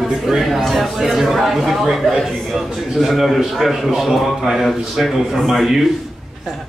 With the great, with the great Reggie Young. This is another special song. I have the single from my youth.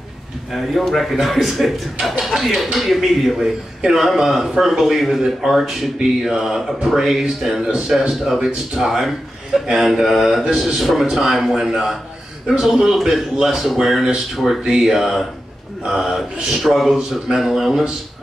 Uh, you'll recognize it pretty pretty immediately. You know, I'm a firm believer that art should be uh, appraised and assessed of its time. And uh, this is from a time when uh, there was a little bit less awareness toward the uh, uh, struggles of mental illness.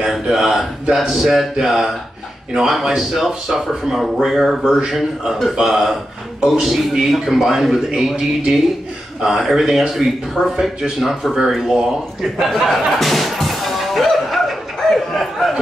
And uh, that said, uh, you know, I myself suffer from a rare version of uh, OCD combined with ADD. Uh, everything has to be perfect, just not for very long.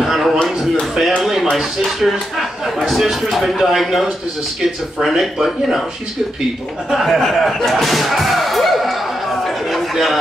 kind of runs in the family. My sister's my sister's been diagnosed as a schizophrenic, but you know she's good people.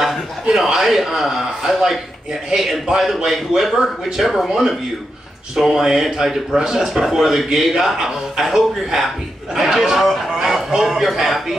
Uh, you know I uh, I like hey and by the way whoever whichever one of you stole my antidepressants before the gig I, I hope you're happy. I just I hope you're happy.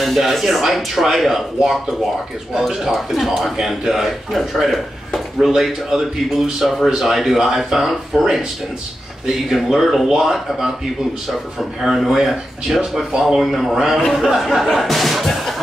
And uh, you know I try to walk the walk as well as talk the talk, and uh, you know try to relate to other people who suffer as I do. I found, for instance, that you can learn a lot about people who suffer from paranoia just by following them around.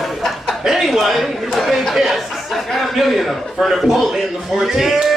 anyway, here's a big hit Got a million of them. for Napoleon the 14th. Oh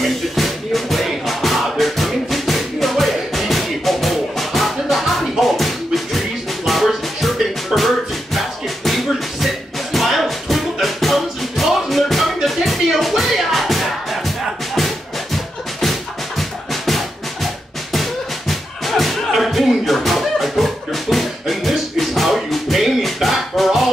they're coming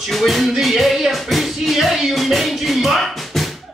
put you in the ASPCA, you mangy mutt.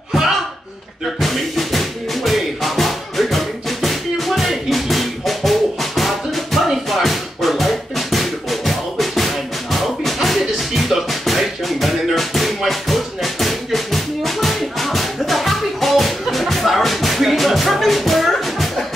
Huh? They're coming to take me away, ha ha. They're coming to take me away, hee hee, ho ho, ha ha. To the funny farm, where life is beautiful all the time. And I'll be happy to see those nice young men in their clean white coats and their clean to take me away, ha ha. A happy home. with Flowers and cream and everywhere.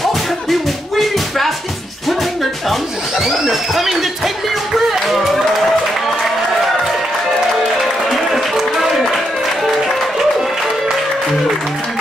All kinds of people weaving baskets, twiddling their thumbs, and they're coming to take me away. Oh. Aplausos